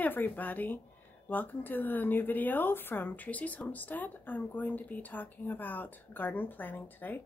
everybody. Welcome to the new video from Tracey's Homestead. I'm going to be talking about garden planning today.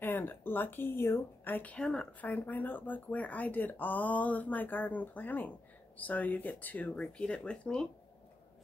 And lucky you, I cannot find my notebook where I did all of my garden planning. So you get to repeat it with me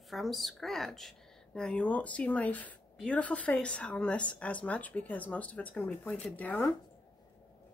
from scratch. Now you won't see my beautiful face on this as much because most of it's going to be pointed down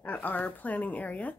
at our planning area.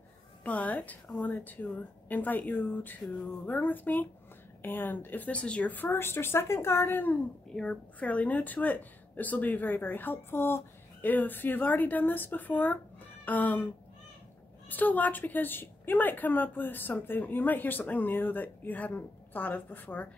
But I wanted to invite you to learn with me and if this is your first or second garden, you're fairly new to it, this will be very, very helpful. If you've already done this before, um, still watch because you might come up with something, you might hear something new that you hadn't thought of before.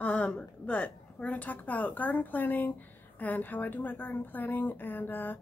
Um, but we're going to talk about garden planning and how I do my garden planning and uh,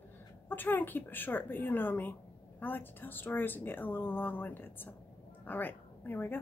I'll try and keep it short, but you know me. I like to tell stories and get a little long-winded, so alright, here we go.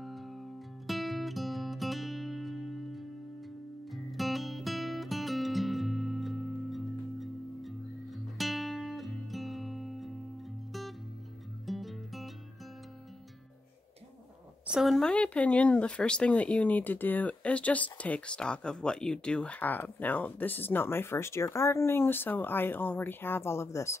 So in my opinion, the first thing that you need to do is just take stock of what you do have. Now, this is not my first year gardening, so I already have all of this.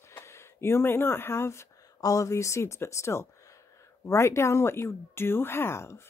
You may not have all of these seeds, but still, write down what you do have,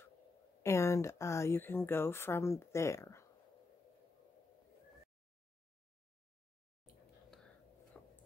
and uh, you can go from there.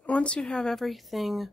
Once you have everything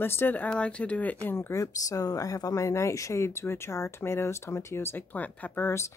listed. I like to do it in groups, so I have all my nightshades, which are tomatoes, tomatillos, eggplant, peppers.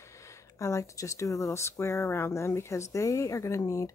I like to just do a little square around them because they are going to need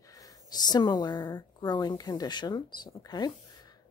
similar growing conditions, okay?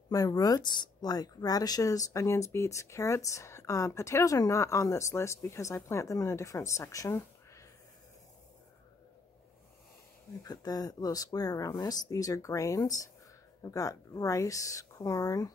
My roots, like radishes, onions, beets, carrots. Uh, potatoes are not on this list because I plant them in a different section. I put the little square around this. These are grains. I've got rice, corn,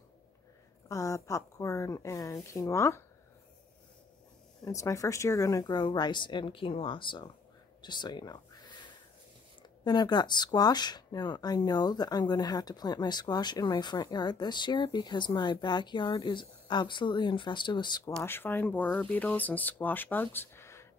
uh, popcorn and quinoa. It's my first year going to grow rice and quinoa, so just so you know. Then I've got squash. Now I know that I'm going to have to plant my squash in my front yard this year because my backyard is absolutely infested with squash vine borer beetles and squash bugs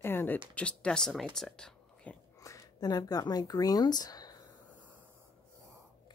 and it just decimates it. Okay. Then I've got my greens.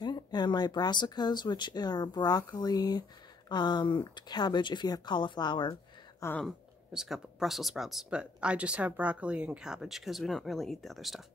Okay, and my brassicas, which are broccoli, um, cabbage if you have cauliflower. Um, there's a couple Brussels sprouts, but I just have broccoli and cabbage because we don't really eat the other stuff.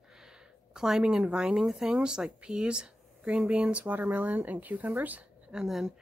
Climbing and vining things like peas, green beans, watermelon, and cucumbers, and then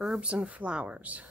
herbs and flowers.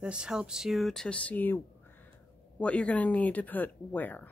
This helps you to see what you're going to need to put where.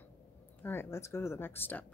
All right, let's go to the next step.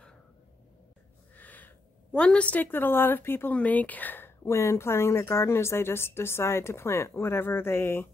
One mistake that a lot of people make when planting their garden is they just decide to plant whatever they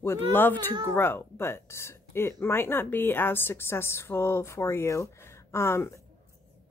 would love to grow, but it might not be as successful for you um,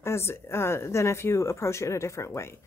as uh, than if you approach it in a different way.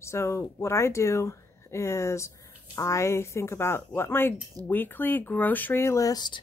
So what I do is I think about what my weekly grocery list,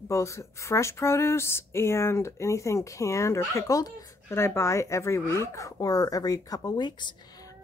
both fresh produce and anything canned or pickled that I buy every week or every couple weeks,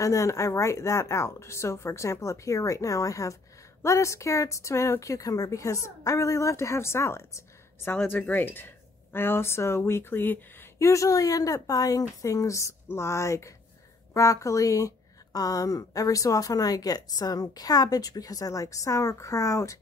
and then I write that out. So for example, up here right now I have lettuce, carrots, tomato, cucumber because I really love to have salads. Salads are great. I also weekly usually end up buying things like broccoli. Um, every so often I get some cabbage because I like sauerkraut.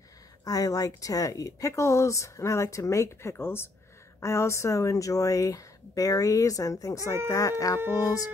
I like to eat pickles and I like to make pickles. I also enjoy berries and things like that, apples,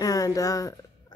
and uh,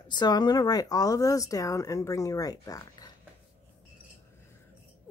so I'm going to write all of those down and bring you right back.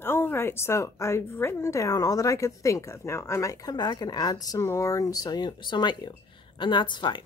Alright, so I've written down all that I could think of. Now, I might come back and add some more, and so you, so might you. And that's fine.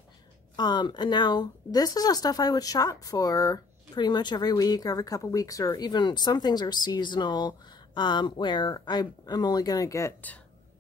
Um, and now, this is the stuff I would shop for pretty much every week or every couple weeks, or even some things are seasonal, um, where I, I'm only going to get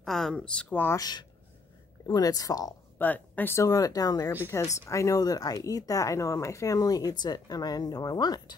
um, squash when it's fall but I still wrote it down there because I know that I eat that, I know my family eats it, and I know I want it.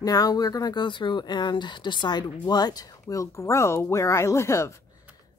Now we're going to go through and decide what will grow where I live,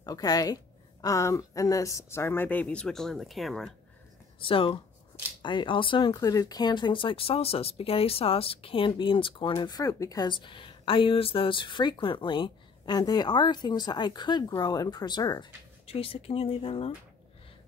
okay? Um, and this, sorry, my baby's wiggling the camera. So I also included canned things like salsa, spaghetti sauce, canned beans, corn, and fruit because I use those frequently And they are things that I could grow and preserve. Teresa, can you leave that alone?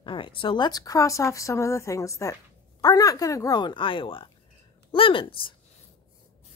All right, so let's cross off some of the things that are not going to grow in Iowa. Lemons.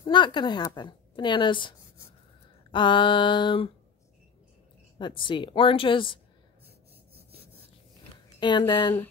Not going to happen. Bananas. Um, let's see. Oranges. And then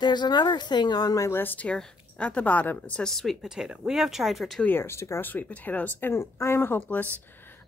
there's another thing on my list here at the bottom. It says sweet potato. We have tried for two years to grow sweet potatoes, and I am a hopeless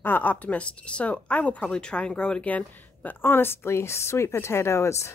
uh, optimist, so I will probably try and grow it again. But honestly, sweet potato is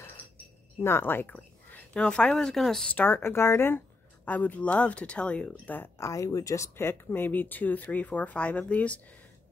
not likely. Now, if I was going to start a garden, I would love to tell you that I would just pick maybe two, three, four, five of these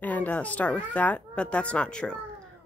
and uh, start with that, but that's not true.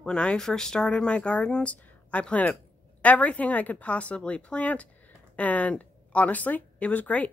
When I first started my gardens, I planted everything I could possibly plant, and honestly, it was great.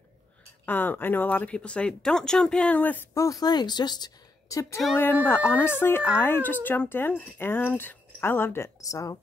Um, I know a lot of people say, don't jump in with both legs, just tiptoe in, but honestly, I just jumped in, and I loved it. So,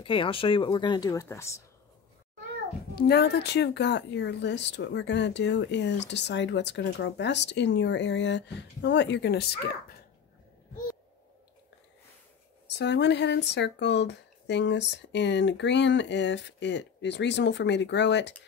okay, I'll show you what we're going to do with this. Now that you've got your list, what we're going to do is decide what's going to grow best in your area and what you're going to skip. So I went ahead and circled things in green if it is reasonable for me to grow it,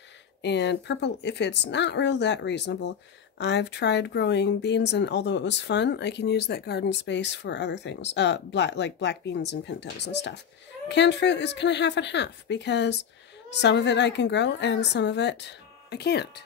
and purple if it's not real that reasonable. I've tried growing beans, and although it was fun, I can use that garden space for other things, uh, black like black beans and pintos and stuff. Canned fruit is kind of half and half because some of it I can grow and some of it I can't.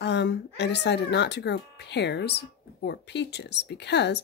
Um, I decided not to grow pears or peaches because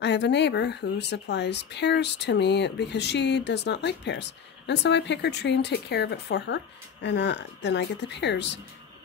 I have a neighbor who supplies pears to me because she does not like pears. And so I pick her tree and take care of it for her, and uh, then I get the pears.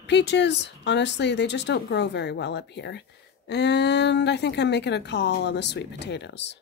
Peaches, honestly, they just don't grow very well up here. And I think I'm making a call on the sweet potatoes.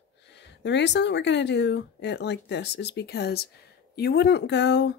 The reason that we're going to do it like this is because you wouldn't go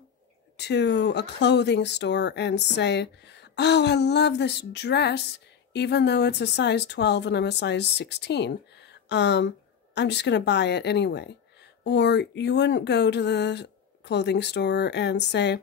to a clothing store and say, oh, I love this dress, even though it's a size 12 and I'm a size 16 um, I'm just going to buy it anyway. Or you wouldn't go to the clothing store and say,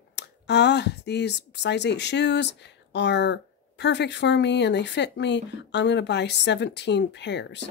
ah, these size 8 shoes are perfect for me and they fit me. I'm going to buy 17 pairs.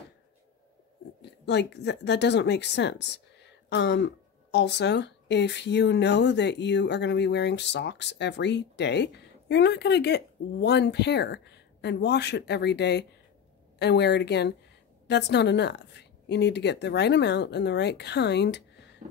Like, th that doesn't make sense. Um, also, if you know that you are going to be wearing socks every day, you're not going to get one pair and wash it every day and wear it again that's not enough. You need to get the right amount and the right kind,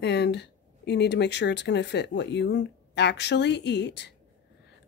and you need to make sure it's going to fit what you actually eat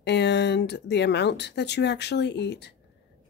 and the amount that you actually eat.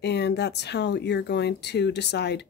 And that's how you're going to decide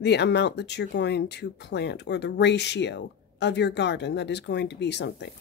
the amount that you're going to plant or the ratio of your garden that is going to be something.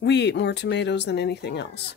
We eat more tomatoes than anything else.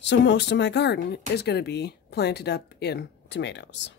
So most of my garden is going to be planted up in tomatoes.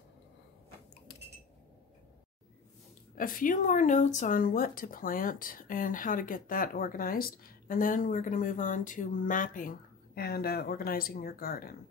A few more notes on what to plant and how to get that organized, and then we're going to move on to mapping and uh, organizing your garden.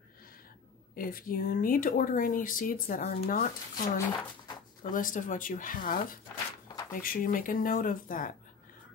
If you need to order any seeds that are not on the list of what you have, make sure you make a note of that.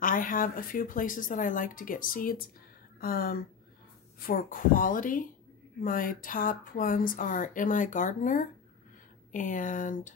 I have a few places that I like to get seeds. Um, for quality, my top ones are M.I. Gardener and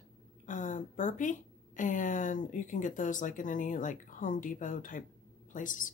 uh, Burpee and you can get those like in any like Home Depot type places.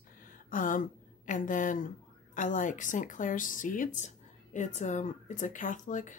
Um, and then I like St. Clare's Seeds. It's um it's a Catholic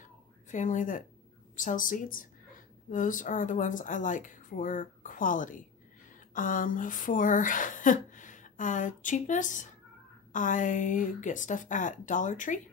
family that sells seeds. Those are the ones I like for quality. Um, for uh, cheapness, I get stuff at Dollar Tree,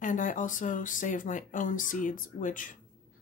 and I also save my own seeds, which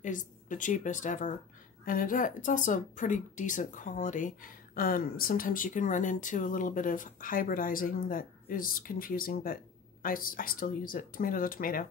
is the cheapest ever and it, uh, it's also pretty decent quality. Um, sometimes you can run into a little bit of hybridizing that is confusing, but I, I still use it. Tomato's a tomato,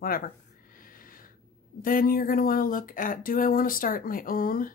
whatever. Then you're going to want to look at, do I want to start my own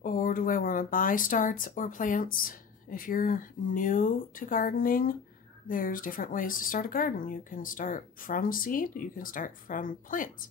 or do I want to buy starts or plants? If you're new to gardening, there's different ways to start a garden. You can start from seed, you can start from plants.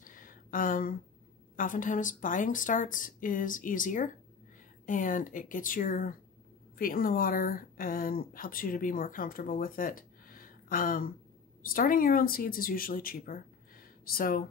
Um, oftentimes buying starts is easier and it gets your feet in the water and helps you to be more comfortable with it. Um, starting your own seeds is usually cheaper. So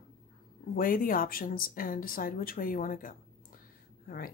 weigh the options and decide which way you want to go. All right.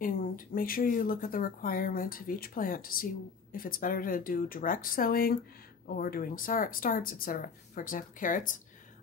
and make sure you look at the requirement of each plant to see if it's better to do direct sowing or doing starts, etc. For example, carrots.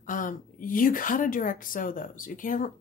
Um, you gotta direct sow those. You can't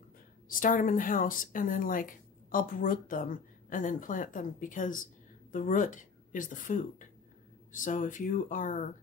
start them in the house and then like uproot them and then plant them because the root is the food. So if you are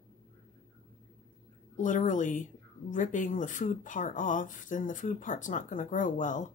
literally ripping the food part off, then the food part's not going to grow well.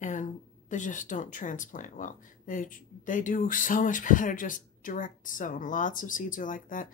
And they just don't transplant well. They they do so much better just direct sown. Lots of seeds are like that.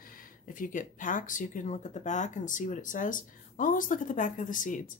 If you get packs, you can look at the back and see what it says. Always look at the back of the seeds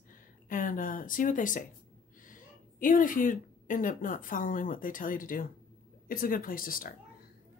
and uh, see what they say. Even if you end up not following what they tell you to do, it's a good place to start.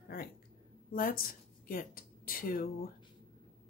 All right, let's get to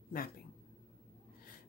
mapping.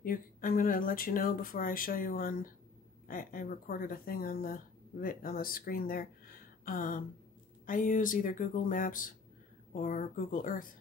You, I'm going to let you know before I show you on, I, I recorded a thing on the on the screen there. Um, I use either Google Maps or Google Earth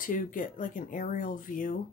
to get like an aerial view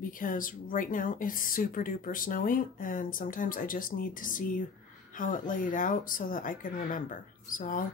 because right now it's super duper snowy and sometimes I just need to see how it laid out so that I can remember. So I'll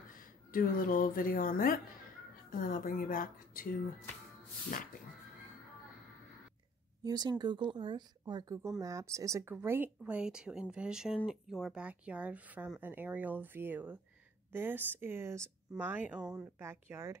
do a little video on that and then I'll bring you back to mapping. Using Google Earth or Google Maps is a great way to envision your backyard from an aerial view. This is my own backyard,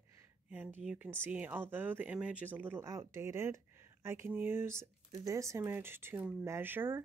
and you can see, although the image is a little outdated, I can use this image to measure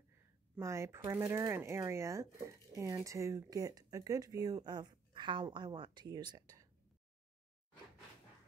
my perimeter and area and to get a good view of how I want to use it.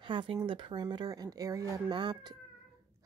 Having the perimeter and area mapped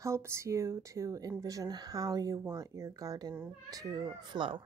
helps you to envision how you want your garden to flow.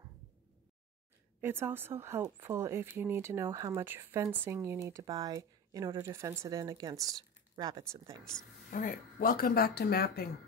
It's also helpful if you need to know how much fencing you need to buy in order to fence it in against rabbits and things. All right, welcome back to mapping.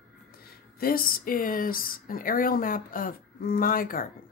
This is an aerial map of my garden.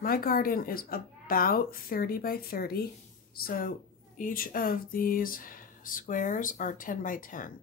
My garden is about 30 by 30, so each of these squares are 10 by 10.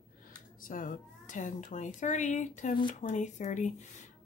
So 10, 20, 30, 10, 20, 30.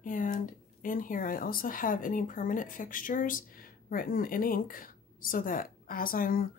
And in here I also have any permanent fixtures written in ink so that as I'm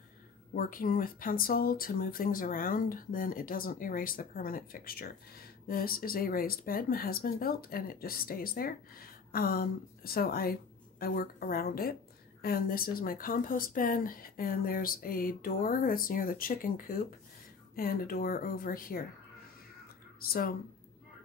working with pencil to move things around, then it doesn't erase the permanent fixture. This is a raised bed my husband built and it just stays there. Um, so I, I work around it. And this is my compost bin and there's a door that's near the chicken coop and a door over here. So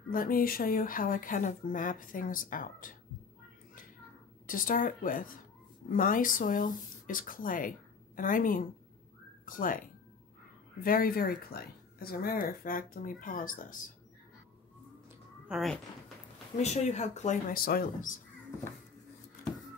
let me show you how I kind of map things out. To start with, my soil is clay, and I mean clay. Very, very clay. As a matter of fact, let me pause this. Alright, let me show you how clay my soil is.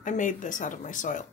I made this out of my soil.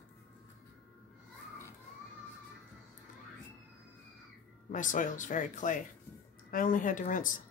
My soil is very clay. I only had to rinse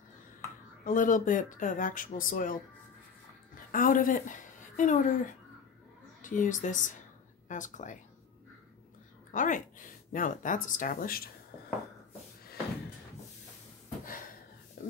a little bit of actual soil out of it in order to use this as clay. All right, now that that's established,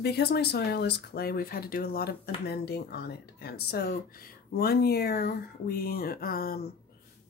because my soil is clay, we've had to do a lot of amending on it. And so one year we, um,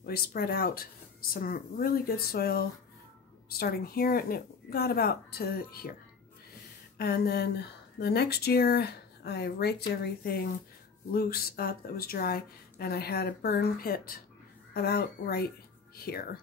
we spread out some really good soil starting here and it got about to here. And then the next year, I raked everything loose up that was dry, and I had a burn pit about right here,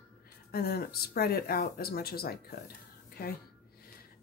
and then spread it out as much as I could, okay?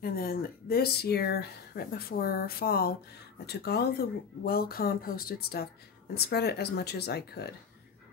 And then this year, right before fall, I took all the well-composted stuff and spread it as much as I could,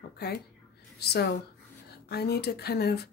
okay? So I need to kind of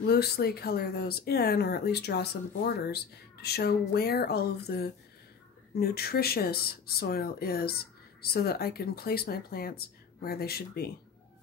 loosely color those in, or at least draw some borders to show where all of the nutritious soil is so that I can place my plants where they should be.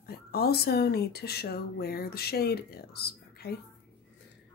I also need to show where the shade is, okay?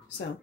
So,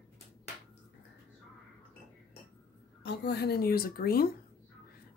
I'll go ahead and use a green,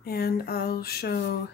and I'll show,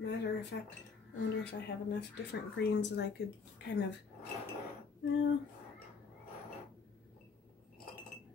matter of fact, I wonder if I have enough different greens that I could kind of, yeah,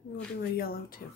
we'll do a yellow too.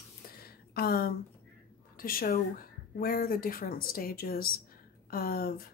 Um, to show where the different stages of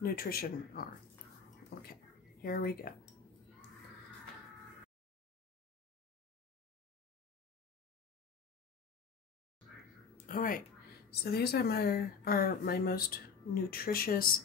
nutrition are. Okay, here we go. All right, so these are my, are my most nutritious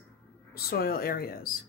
soil areas.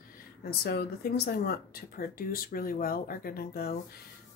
And so the things I want to produce really well are going to go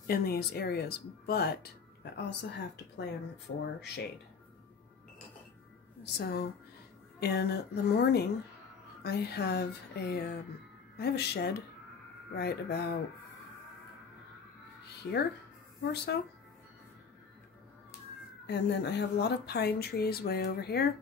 in these areas, but I also have to plan for shade. So in the morning, I have a um, I have a shed right about here or so. And then I have a lot of pine trees way over here.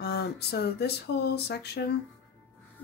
Um, so this whole section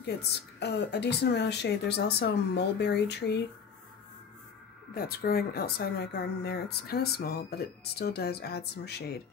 gets a, a, decent amount of shade. There's also a mulberry tree that's growing outside my garden there. It's kind of small, but it still does add some shade.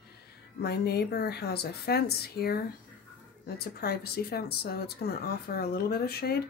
My neighbor has a fence here. It's a privacy fence, so it's going to offer a little bit of shade,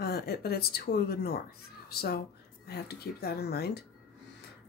uh, it, but it's to the north, so I have to keep that in mind.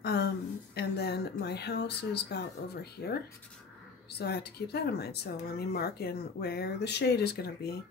Um, and then my house is about over here. So I have to keep that in mind. So let me mark in where the shade is going to be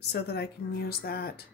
so that I can use that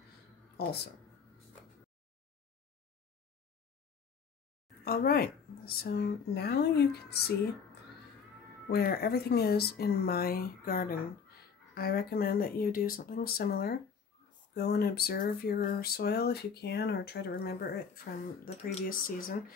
also. All right, so now you can see where everything is in my garden. I recommend that you do something similar Go and observe your soil if you can, or try to remember it from the previous season.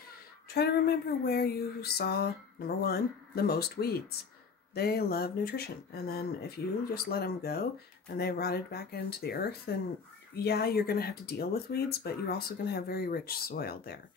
Try to remember where you saw, number one, the most weeds. They love nutrition. And then if you just let them go and they rotted back into the earth, and yeah, you're going to have to deal with weeds, but you're also going to have very rich soil there.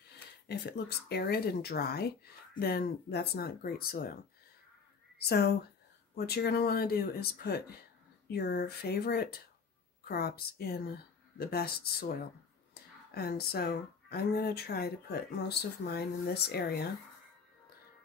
If it looks arid and dry, then that's not great soil. So what you're going to want to do is put your favorite crops in the best soil. And so I'm going to try to put most of mine in this area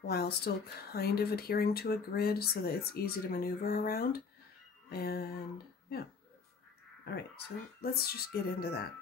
while still kind of adhering to a grid so that it's easy to maneuver around. And yeah. All right, so let's just get into that.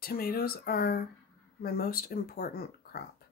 Tomatoes are my most important crop.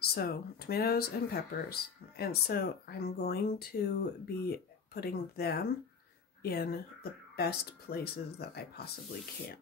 So tomatoes and peppers. And so I'm going to be putting them in the best places that I possibly can.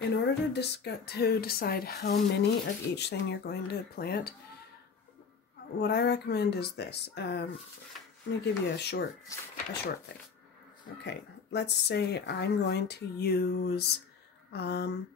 In order to, to decide how many of each thing you're going to plant, what I recommend is this. Um, let me give you a short, a short thing. Okay, let's say I'm going to use um,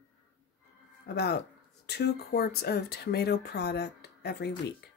about two quarts of tomato product every week.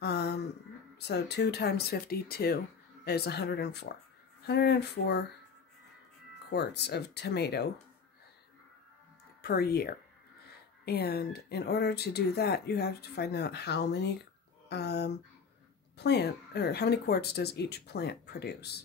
Um, so 2 times 52 is 104. 104 quarts of tomato per year. And in order to do that, you have to find out how many um, plant, or how many quarts does each plant produce.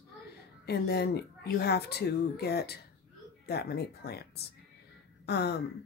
And then you have to get that many plants um,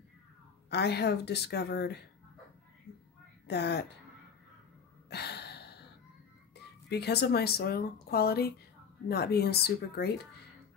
I have discovered that because of my soil quality not being super great,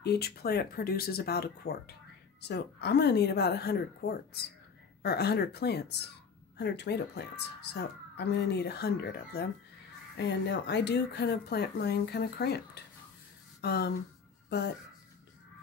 each plant produces about a quart. So I'm going to need about 100 quarts, or 100 plants, 100 tomato plants. So I'm going to need 100 of them. And now I do kind of plant mine kind of cramped. Um, but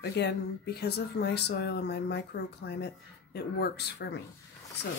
again, because of my soil and my microclimate, it works for me. So,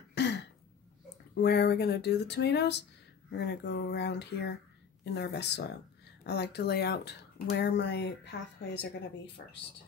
where are we going to do the tomatoes? We're going to go around here in our best soil. I like to lay out where my pathways are going to be first.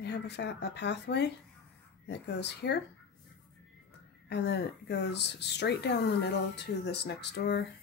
I have a, a pathway that goes here, and then it goes straight down the middle to this next door.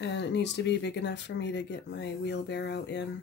And it needs to be big enough for me to get my wheelbarrow in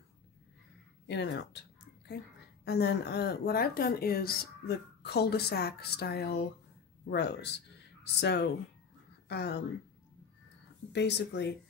in and out okay? And then uh, what I've done is the cul-de-sac style rows. So um, basically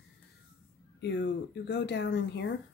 you you go down in here.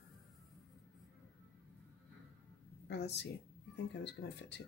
Or let's see I think I was gonna fit two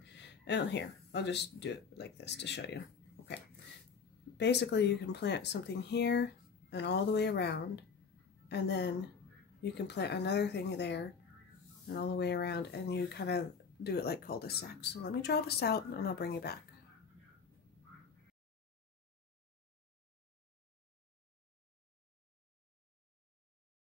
and here, I'll just do it like this to show you. Okay. Basically, you can plant something here and all the way around, and then you can plant another thing there and all the way around, and you kind of do it like cul-de-sac. So let me draw this out and I'll bring you back.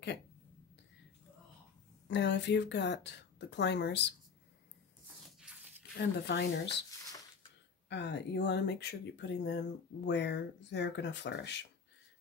Okay. Now if you've got the climbers and the viners, uh, you want to make sure you're putting them where they're going to flourish.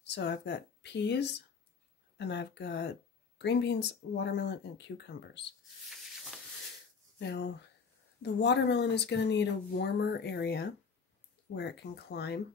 So I've got peas and I've got green beans, watermelon, and cucumbers. Now, the watermelon is going to need a warmer area where it can climb.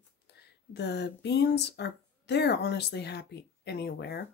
The beans are, they're honestly happy anywhere.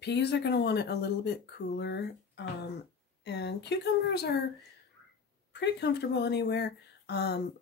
Peas are going to want it a little bit cooler. Um, and cucumbers are pretty comfortable anywhere. Um,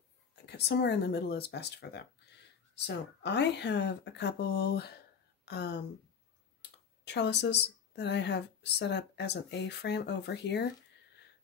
somewhere in the middle is best for them. So I have a couple um, trellises that I have set up as an A-frame over here.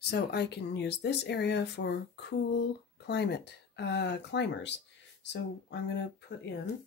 So I can use this area for cool climate uh, climbers. So I'm going to put in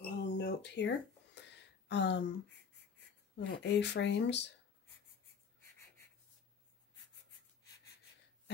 a little note here. Um, little A-frames.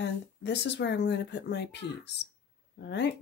And this is where I'm going to put my peas. All right.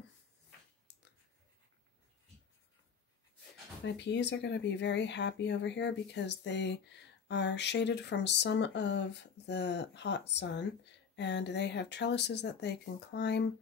My peas are going to be very happy over here because they are shaded from some of the hot sun and they have trellises that they can climb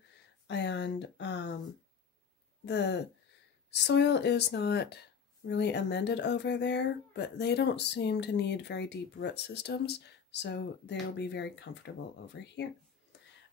and um, the soil is not really amended over there but they don't seem to need very deep root systems so they'll be very comfortable over here.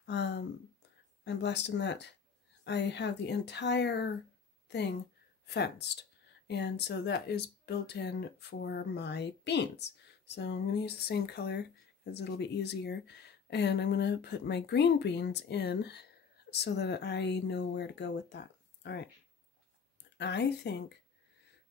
Um, I'm blessed in that I have the entire thing fenced and so that is built in for my beans. So I'm going to use the same color because it'll be easier. And I'm going to put my green beans in so that I know where to go with that. All right. I think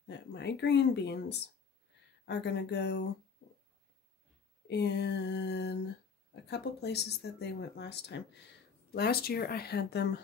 that my green beans are going to go in a couple places that they went last time. Last year I had them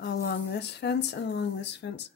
along this fence and along this fence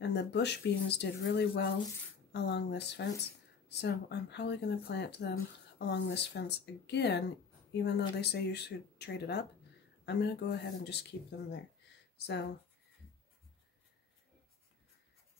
and the bush beans did really well along this fence. So I'm probably going to plant them along this fence again, even though they say you should trade it up. I'm going to go ahead and just keep them there. So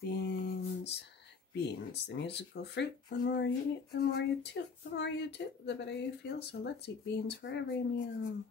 beans, beans, the musical fruit. The more you eat, the more you toot. The more you toot, the better you feel. So let's eat beans for every meal.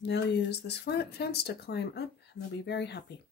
They'll use this fence to climb up and they'll be very happy.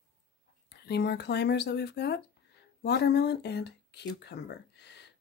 Any more climbers that we've got? Watermelon and cucumber.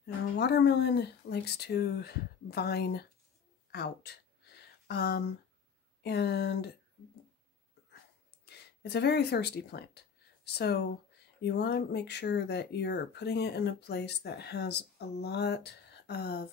Now, watermelon likes to vine out. Um, and it's a very thirsty plant. So you want to make sure that you're putting it in a place that has a lot of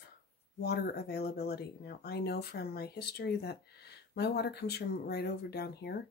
water availability. Now, I know from my history that my water comes from right over down here.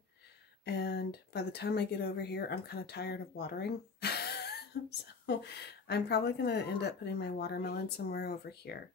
And by the time I get over here, I'm kind of tired of watering. so I'm probably going to end up putting my watermelon somewhere over here.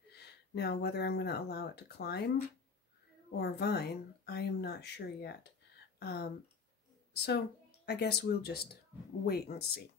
Now, whether I'm going to allow it to climb or vine, I am not sure yet. Um, so I guess we'll just wait and see.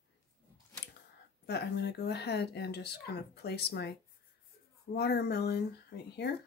But I'm going to go ahead and just kind of place my watermelon right here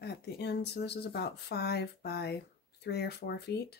at the end. So this is about five by three or four feet.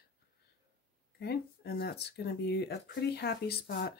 Okay, and that's going to be a pretty happy spot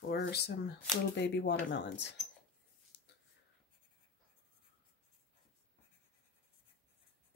for some little baby watermelons.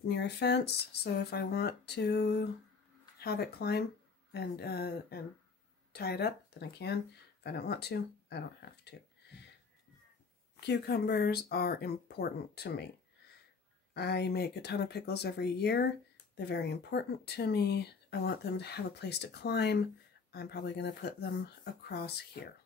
Near a fence, so if I want to have it climb and uh, and tie it up, then I can. If I don't want to, I don't have to. Cucumbers are important to me. I make a ton of pickles every year. They're very important to me. I want them to have a place to climb. I'm probably going to put them across here.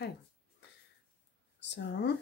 Okay. So,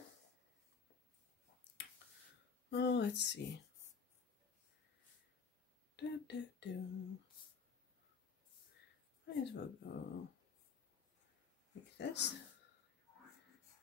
oh, let's see. Do, do, do. Might as well go like this.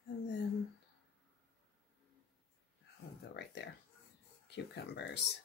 And then I'll go right there cucumbers.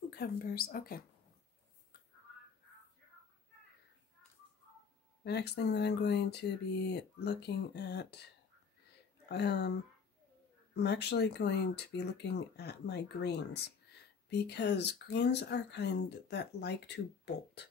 Cucumbers, okay. The next thing that I'm going to be looking at, um, I'm actually going to be looking at my greens because greens are kind that like to bolt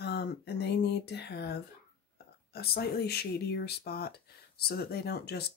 um, and they need to have a slightly shadier spot so that they don't just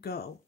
go.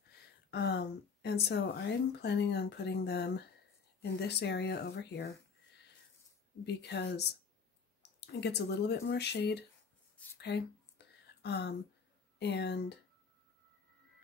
Um, and so I'm planning on putting them in this area over here because it gets a little bit more shade, okay? Um, and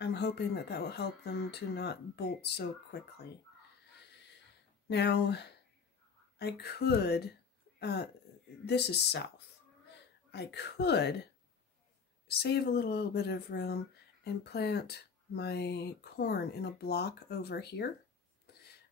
I'm hoping that that will help them to not bolt so quickly. Now, I could, uh, this is south. I could save a little bit of room and plant my corn in a block over here,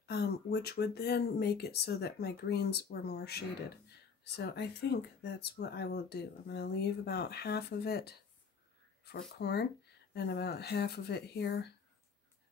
um, which would then make it so that my greens were more shaded. So I think that's what I will do. I'm going to leave about half of it for corn and about half of it here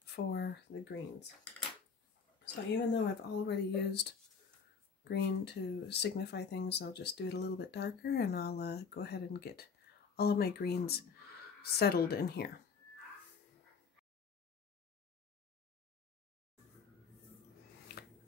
for the greens. So even though I've already used green to signify things, I'll just do it a little bit darker and I'll uh, go ahead and get all of my greens settled in here.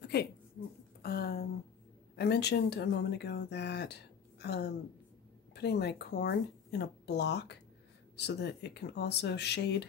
Okay, um, I mentioned a moment ago that um, putting my corn in a block so that it can also shade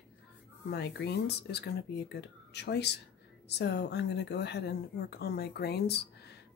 my greens is going to be a good choice. So I'm going to go ahead and work on my grains.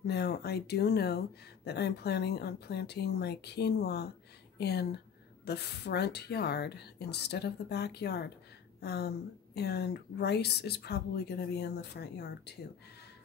Now I do know that I'm planning on planting my quinoa in the front yard instead of the backyard. Um, and rice is probably going to be in the front yard too.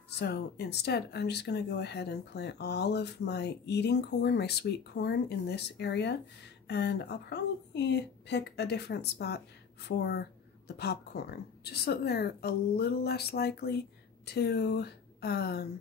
So instead, I'm just going to go ahead and plant all of my eating corn, my sweet corn in this area. And I'll probably pick a different spot for the popcorn, just so they're a little less likely to um,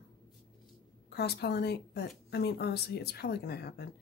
cross-pollinate. But, I mean, honestly, it's probably going to happen.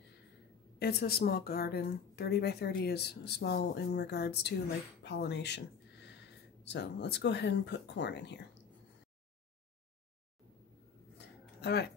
It's a small garden. 30 by 30 is small in regards to, like, pollination. So let's go ahead and put corn in here. All right.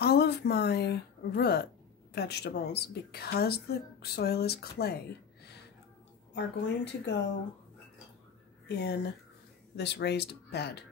All of my root vegetables, because the soil is clay, are going to go in this raised bed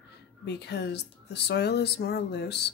because the soil is more loose.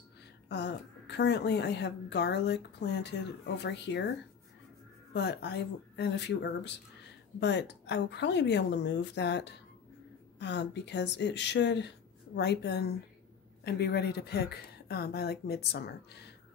Uh, currently, I have garlic planted over here, but I've and a few herbs, but I will probably be able to move that uh, because it should ripen and be ready to pick um, by like midsummer.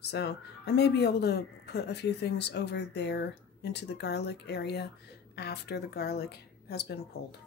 So I may be able to put a few things over there into the garlic area after the garlic has been pulled.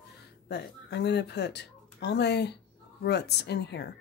But I'm going to put all my roots in here.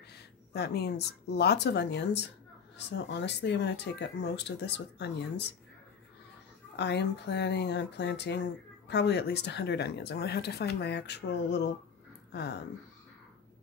That means lots of onions. So honestly, I'm going to take up most of this with onions. I am planning on planting probably at least 100 onions. I'm going to have to find my actual little um,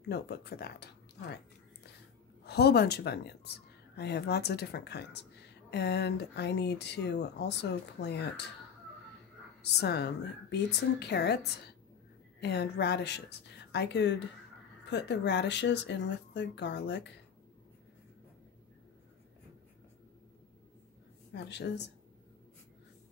notebook for that. All right whole bunch of onions. I have lots of different kinds. And I need to also plant some beets and carrots and radishes. I could put the radishes in with the garlic. Radishes.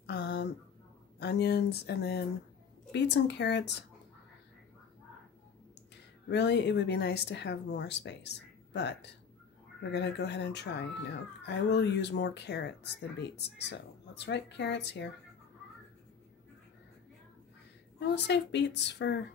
Um, onions and then beets and carrots. Really, it would be nice to have more space, but we're to go ahead and try. Now, I will use more carrots than beets, so let's write carrots here. And we'll save beets for,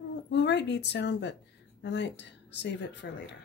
we'll write beets down, but I might save it for later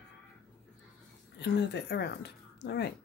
and move it around. All right.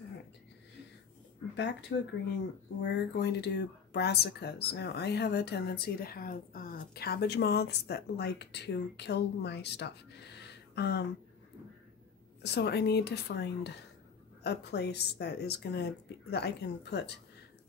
All right. Back to a green, we're going to do brassicas. Now, I have a tendency to have uh, cabbage moths that like to kill my stuff. Um, so I need to find a place that is gonna be, that I can put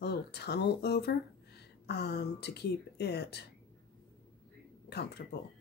a little tunnel over um, to keep it comfortable.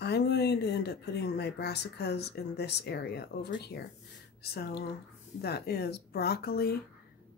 I'm going to end up putting my brassicas in this area over here. So that is broccoli,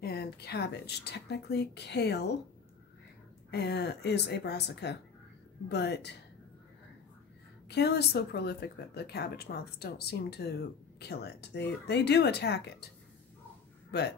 and cabbage. Technically, kale uh, is a brassica, but kale is so prolific that the cabbage moths don't seem to kill it. They they do attack it, but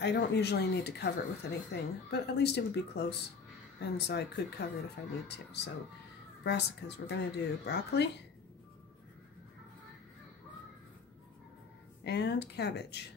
I don't usually need to cover it with anything, but at least it would be close. And so I could cover it if I need to. So brassicas, we're going to do broccoli and cabbage.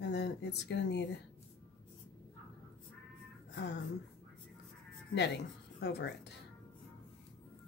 And then it's going to need um, netting over it.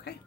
Okay.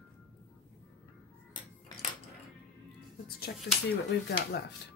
Let's check to see what we've got left.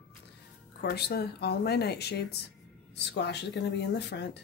Of course, the, all my nightshades. Squash is going to be in the front.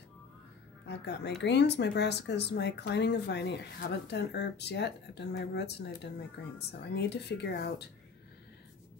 I've got my greens, my brassicas, my climbing of viney. I haven't done herbs yet. I've done my roots and I've done my greens. So I need to figure out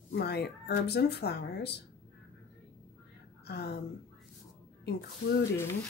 my herbs and flowers, um, including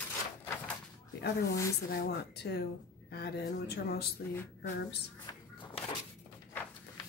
the other ones that I want to add in, which are mostly herbs.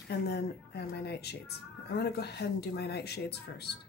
And then and my nightshades. I'm going to go ahead and do my nightshades first.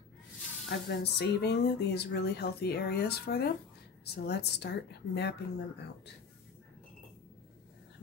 I've been saving these really healthy areas for them. So let's start mapping them out.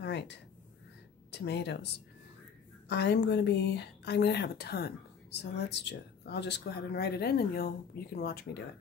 All right, tomatoes. I'm going to be, I'm going to have a ton. So let's just, I'll just go ahead and write it in and you'll, you can watch me do it.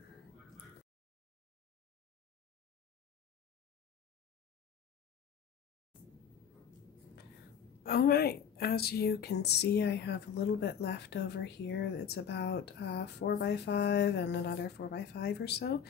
All right, as you can see, I have a little bit left over here. It's about uh, four by five and another four by five or so.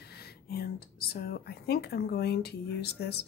And so I think I'm going to use this.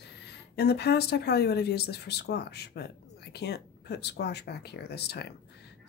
In the past, I probably would have used this for squash, but I can't put squash back here this time.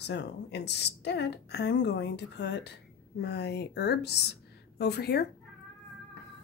So instead, I'm going to put my herbs over here.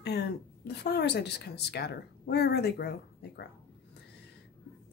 And the flowers I just kind of scatter. Wherever they grow, they grow.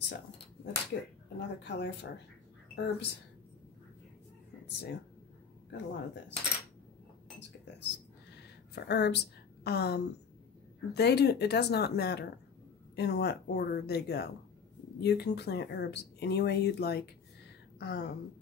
So let's get another color for herbs. Let's see, got a lot of this. Let's get this. For herbs, um, they do. it does not matter in what order they go. You can plant herbs any way you'd like. Um,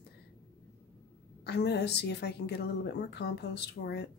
I'm going to see if I can get a little bit more compost for it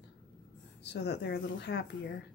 so that they're a little happier.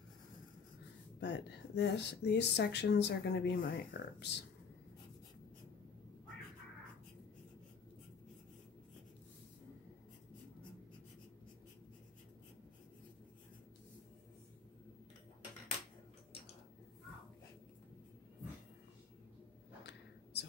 But this, these sections are going to be my herbs.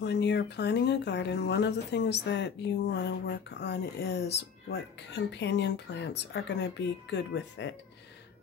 When you're planting a garden, one of the things that you want to work on is what companion plants are going to be good with it.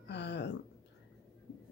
Um,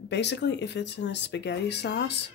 basically, if it's in a spaghetti sauce,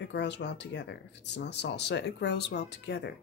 it grows well together. If it's in a salsa, it grows well together.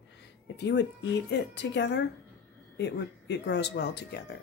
If you would eat it together, it would it grows well together.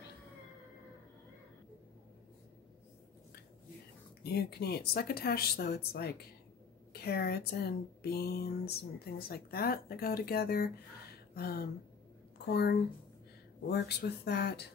You can eat succotash, so it's like carrots and beans and things like that that go together. Um, corn works with that.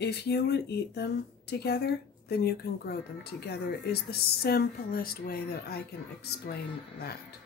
If you would eat them together, then you can grow them together is the simplest way that I can explain that.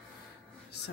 So,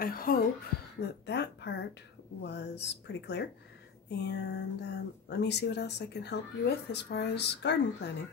I hope that that part was pretty clear. And um, let me see what else I can help you with as far as garden planning.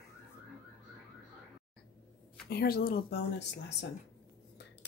Here's a little bonus lesson.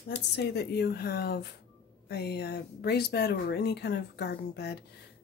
Let's say that you have a uh, raised bed or any kind of garden bed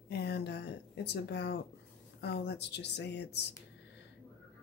and uh, it's about, oh, let's just say it's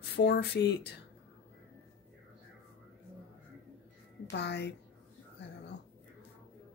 four feet by, I don't know,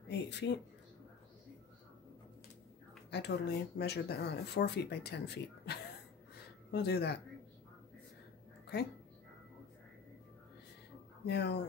eight feet. I totally measured that on it, four feet by 10 feet. we'll do that. Okay? Now,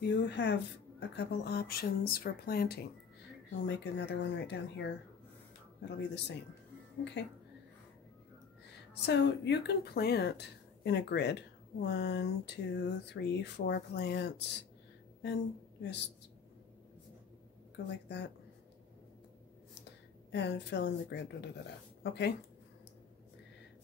you have a couple options for planting. I'll make another one right down here. That'll be the same. Okay. So you can plant in a grid. One, two, three, four plants. And just go like that. And fill in the grid. Da, da, da, okay?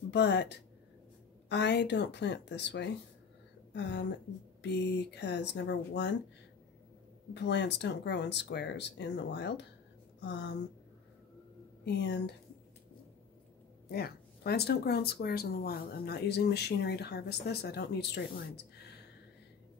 But I don't plant this way. Um, because number one, plants don't grow in squares in the wild. Um, and yeah, plants don't grow in squares in the wild. I'm not using machinery to harvest this. I don't need straight lines.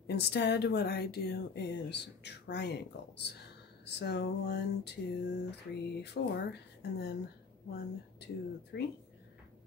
Instead, what I do is triangles. So one, two, three, four, and then one, two, three,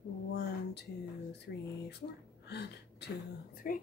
one, two, three, four, one, two, three.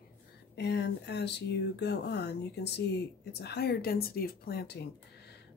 And as you go on, you can see it's a higher density of planting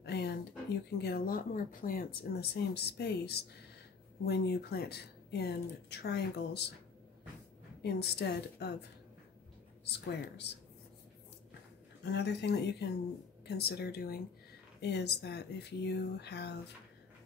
and you can get a lot more plants in the same space when you plant in triangles instead of squares. Another thing that you can consider doing is that if you have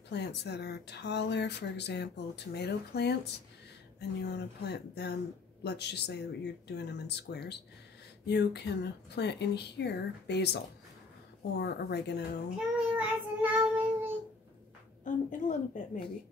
plants that are taller, for example, tomato plants, and you want to plant them, let's just say that you're doing them in squares, you can plant in here basil or oregano. Can we let it know, Um, in a little bit, maybe.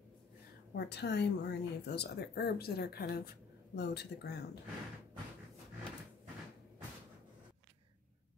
Or thyme or any of those other herbs that are kind of low to the ground.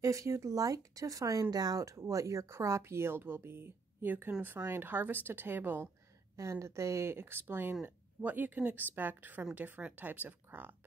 If you'd like to find out what your crop yield will be, you can find Harvest to Table and they explain what you can expect from different types of crop.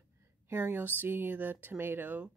Here you'll see the tomato.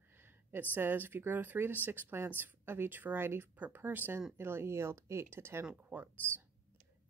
It says if you grow three to six plants of each variety per person, it'll yield eight to ten quarts.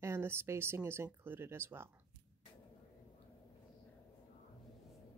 And the spacing is included as well.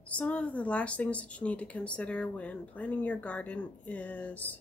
Some of the last things that you need to consider when planning your garden is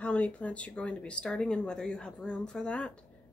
how many plants you're going to be starting and whether you have room for that,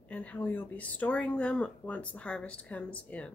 and how you'll be storing them once the harvest comes in.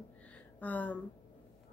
Um,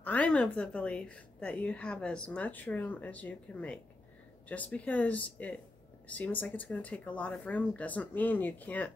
I'm of the belief that you have as much room as you can make. Just because it seems like it's going to take a lot of room doesn't mean you can't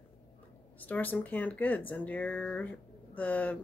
store some canned goods under the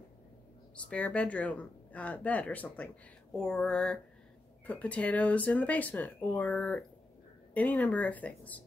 spare bedroom uh, bed or something or put potatoes in the basement or any number of things.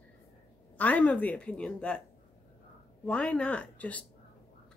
I'm of the opinion that why not just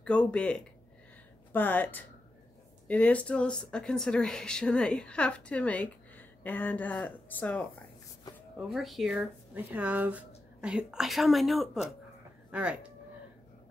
go big? But it is still a consideration that you have to make. And uh, so over here I have, I, I found my notebook. All right.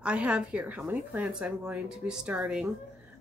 I have here how many plants I'm going to be starting.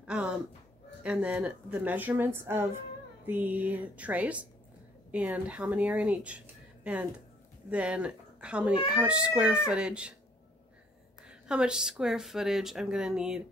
Um, and then the measurements of the trays and how many are in each. And then how many, how much square footage, how much square footage I'm going to need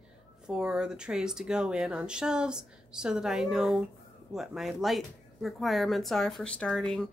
for the trays to go in on shelves so that I know what my light requirements are for starting,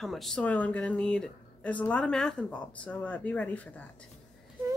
how much soil I'm going to need. There's a lot of math involved, so uh, be ready for that.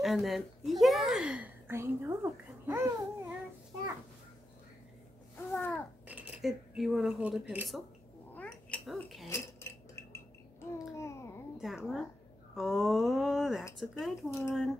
And then, yeah, I know, come here. It, you want to hold a pencil? Okay. That one? Oh, that's a good one.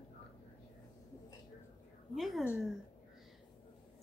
Yeah.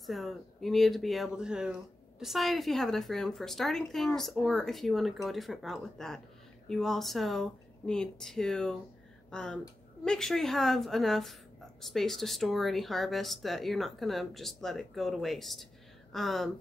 So you need to be able to decide if you have enough room for starting things or if you want to go a different route with that. You also need to um, make sure you have enough space to store any harvest that you're not going to just let it go to waste. Um,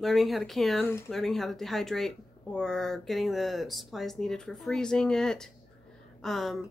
learning how to can, learning how to dehydrate, or getting the supplies needed for freezing it. Um,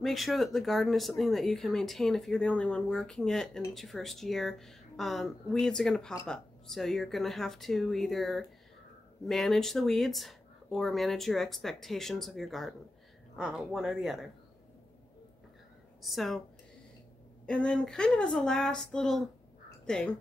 make sure that the garden is something that you can maintain if you're the only one working it and it's your first year. Um, weeds are going to pop up, so you're going to have to either manage the weeds or manage your expectations of your garden, uh, one or the other. So, and then kind of as a last little thing,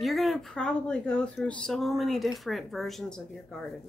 you're going to probably go through so many different versions of your garden.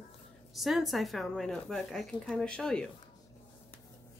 Since I found my notebook, I can kind of show you.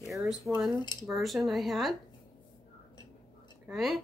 Here's one version I had. Okay.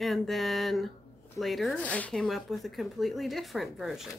And then later I came up with a completely different version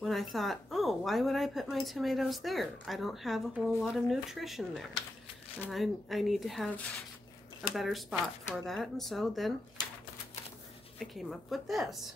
when I thought, oh, why would I put my tomatoes there? I don't have a whole lot of nutrition there. And I, I need to have a better spot for that. And so then I came up with this,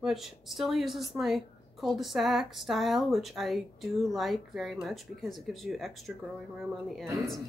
which still uses my cul-de-sac style, which I do like very much because it gives you extra growing room on the ends.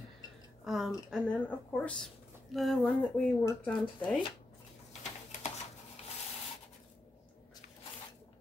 Um, and then, of course, the one that we worked on today,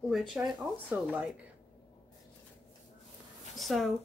which I also like. So,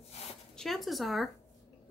chances are,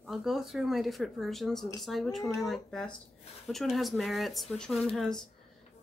I'll go through my different versions and decide which one I like best, which one has merits, which one has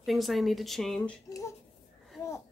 things I need to change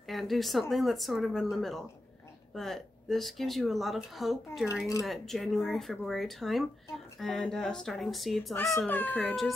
and do something that's sort of in the middle. But this gives you a lot of hope during that January, February time. And uh, starting seeds also encourages.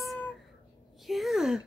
Yeah.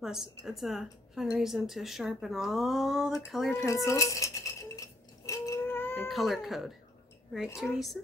Plus, it's a fun reason to sharpen all the color pencils and color code. Right, Teresa?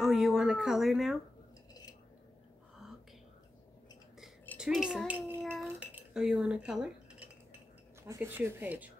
Oh, you want to color now? Okay. Teresa. Oh, you want to color? I'll get you a page.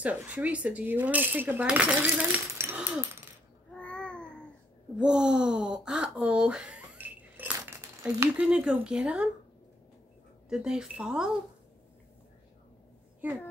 So, Teresa, do you want to say goodbye to everybody? Whoa. Uh-oh. Are you going to go get them? Did they fall? Here.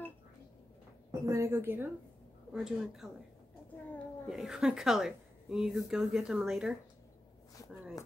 You want to go get them? Or do you want color? Yeah, you want color. And you could go get them later? Alright.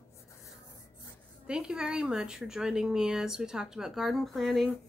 Thank you very much for joining me as we talked about garden planning.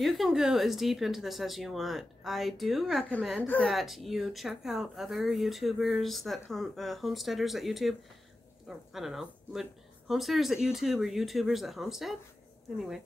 You can go as deep into this as you want. I do recommend that you check out other YouTubers that home, uh, homesteaders at YouTube, or I don't know, but homesteaders at YouTube or YouTubers at homestead. Anyway,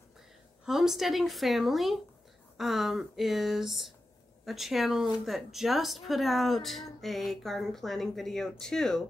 homesteading family um, is a channel that just put out a garden planning video too,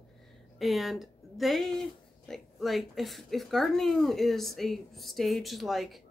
and they like like if if gardening is a stage like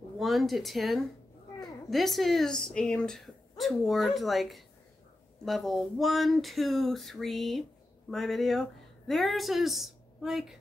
1 to 10 this is aimed toward like level one, two, three. my video theirs is like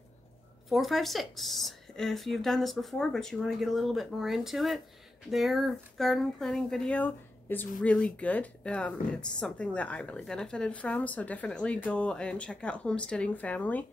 four, five, six. if you've done this before but you want to get a little bit more into it their garden planning video is really good. Um, it's something that I really benefited from, so definitely go and check out Homesteading Family.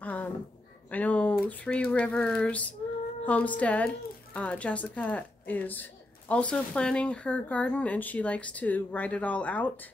Um, I know Three Rivers Homestead, uh, Jessica is also planning her garden and she likes to write it all out.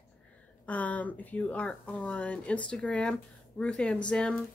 Um, if you are on Instagram, Ruth Ann Zim,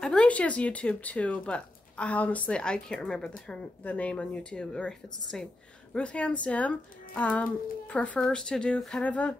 I believe she has YouTube too, but I honestly, I can't remember the, her, the name on YouTube or if it's the same. Ruth Ann Zim um, prefers to do kind of a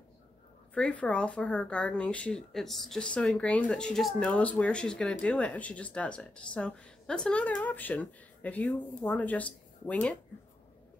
free-for-all for her gardening. She It's just so ingrained that she just knows where she's going to do it and she just does it. So that's another option. If you want to just wing it,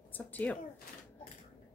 it's up to you.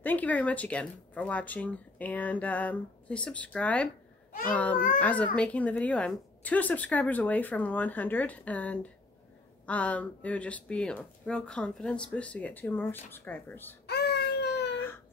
Thank you very much again for watching and um, please subscribe. Um, as of making the video, I'm two subscribers away from 100 and um, it would just be a real confidence boost to get two more subscribers.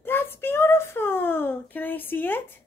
That's beautiful! Can I see it?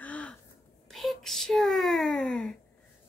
Picture!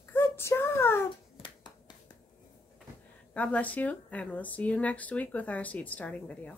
Good job! God bless you, and we'll see you next week with our seed starting video.